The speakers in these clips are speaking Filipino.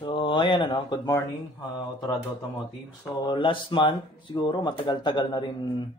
So, ayan ano, good morning, uh, Autorado Automotive. So, last month, siguro matagal-tagal na rin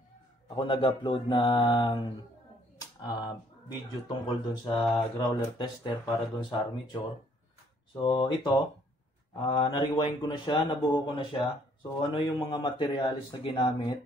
ako nag-upload ng uh, video tungkol dun sa growler tester para dun sa armature. So, ito, uh, na-rewind ko na siya, nabuo ko na siya. So, ano yung mga materialis na ginamit?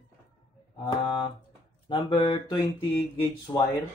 Uh, number 20 gauge wire.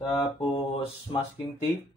Tapos, masking tape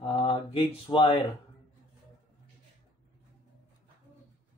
uh, gauge wire.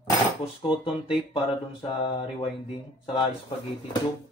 Tapos cotton tape para dun sa rewinding. Saka spaghetti tube.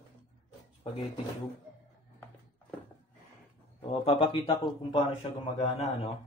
Spaghetti tube. So, papakita ko kung paano siya gumagana, ano.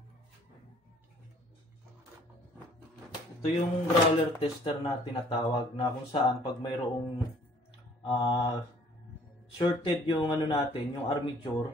Ito yung growler tester na tinatawag na kung saan pag mayroong uh, shorted yung ano natin, yung armature,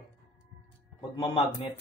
magma-magnet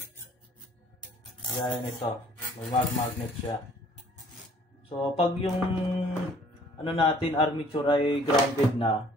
Gaya nito. May mag magnet siya. So, pag yung ano natin, armature ay grounded na,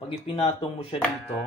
pag ipinatong mo siya dito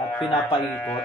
at pinapaikot,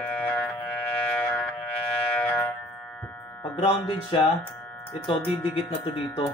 pag grounded siya, ito, didikit na to dito.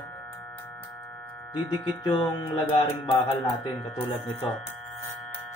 Didikit yung lagaring bakal natin, katulad nito.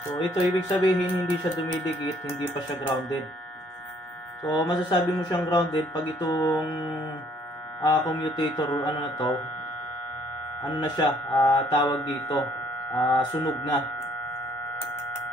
So, ito, ibig sabihin, hindi siya dumidikit, hindi pa siya grounded. So, masasabi mo siyang grounded pag itong uh, commutator, ano na to, ano na siya, uh, tawag dito, uh, sunog na.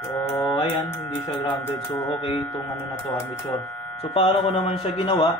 So, ayan, hindi siya grounded. So, okay, itong ano na to, armature. So, paano ko naman siya ginawa?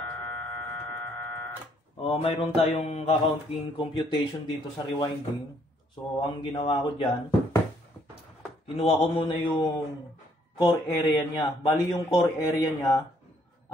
O, oh, mayroon tayong kakaunting computation dito sa rewinding. So, ang ginawa ko dyan, kinuha ko muna yung core area niya. Bali, yung core area niya,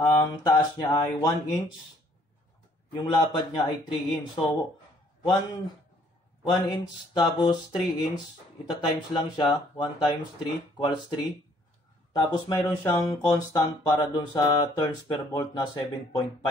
ang taas niya ay 1 inch. Yung lapad niya ay 3 inch. So, 1, 1 inch tapos 3 inch. Ita times lang siya. 1 times 3 equals 3. Tapos mayroon siyang constant para dun sa turns per volt na 7.5.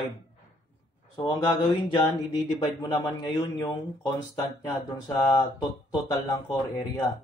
So, ang gagawin dyan, i-divide mo naman ngayon yung constant niya dun sa to total ng core area.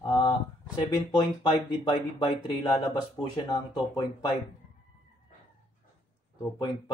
Uh, 7.5 divided by 3, lalabas po siya ng 2.5. 2.5.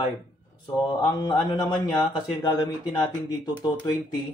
So, ang ano naman niya, kasi yung gagamitin natin dito, 220.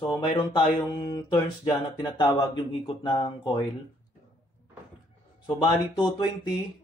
So, mayroon tayong turns dyan na tinatawag yung ikot ng coil. So, bali 220.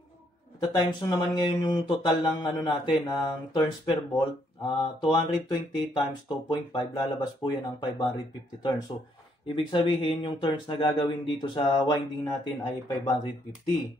At times na naman ngayon yung total ng ano natin, ng turns per volt. Uh, ah, 220 times 2.5, lalabas po yan ng 550 turns. So, ibig sabihin yung turns na gagawin dito sa winding natin ay 550.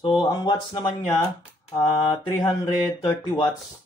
So, ang watts naman niya, uh, ah, 330 watts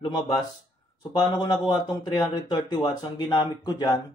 lumabas. So, paano ko nakuha tong 330 watts? Ang ginamit ko dyan,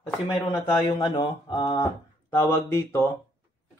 kasi mayroon na tayong ano, uh, tawag dito,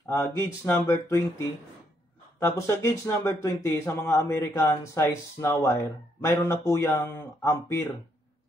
uh, gauge number 20. Tapos sa gauge number 20, sa mga American size na wire, mayroon na po yung ampere.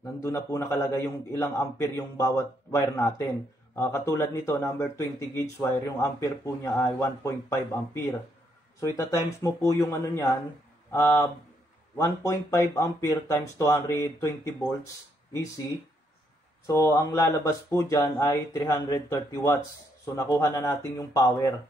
Nandun na po nakalagay yung ilang ampere yung bawat wire natin. Uh, katulad nito, number 20 gauge wire, yung ampere po niya ay 1.5 ampere. So, ita times mo po yung ano niyan, uh, 1.5 ampere times 220 volts AC. So, ang lalabas po dyan ay 330 watts. So, nakuha na natin yung power.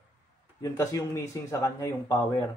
Yun kasi yung missing sa kanya, yung power.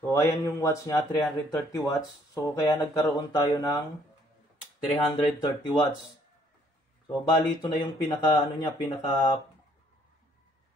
So, ayan yung watts niya, 330 watts. So, kaya nagkaroon tayo ng 330 watts. So, bali ito na yung pinaka, ano niya, pinaka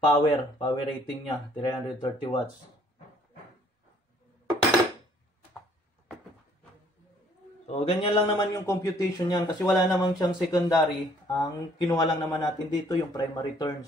power, power rating niya, 330 watts. So, ganyan lang naman yung computation niyan kasi wala namang siyang secondary. Ang kinuha lang naman natin dito yung primary turns.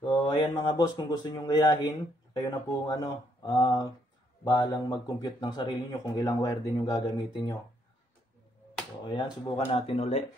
So, ayan mga boss, kung gusto niyo gayahin, kayo na po ano, uh, bahalang mag-compute ng sarili niyo kung ilang wire din yung gagamitin niyo. So, ayan, subukan natin ulit.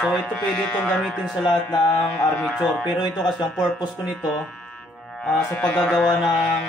So ito pwede itong gamitin sa lahat ng armature. Pero ito kasi ang purpose ko nito uh, sa paggagawa ng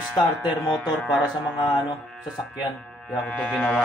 starter motor para sa mga ano sasakyan. Kaya ko ito ginawa.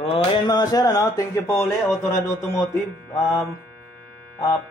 So, ayan mga sir, ano? thank you po ulit, Autorad Automotive. Um, uh,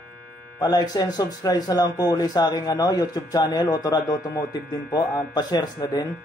Pa-like and subscribe sa lang po ulit sa aking ano, YouTube channel, Autorad Automotive din po. At pa-shares na din.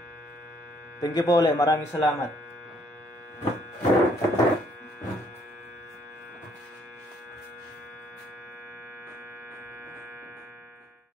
Thank you po ulit. Maraming salamat.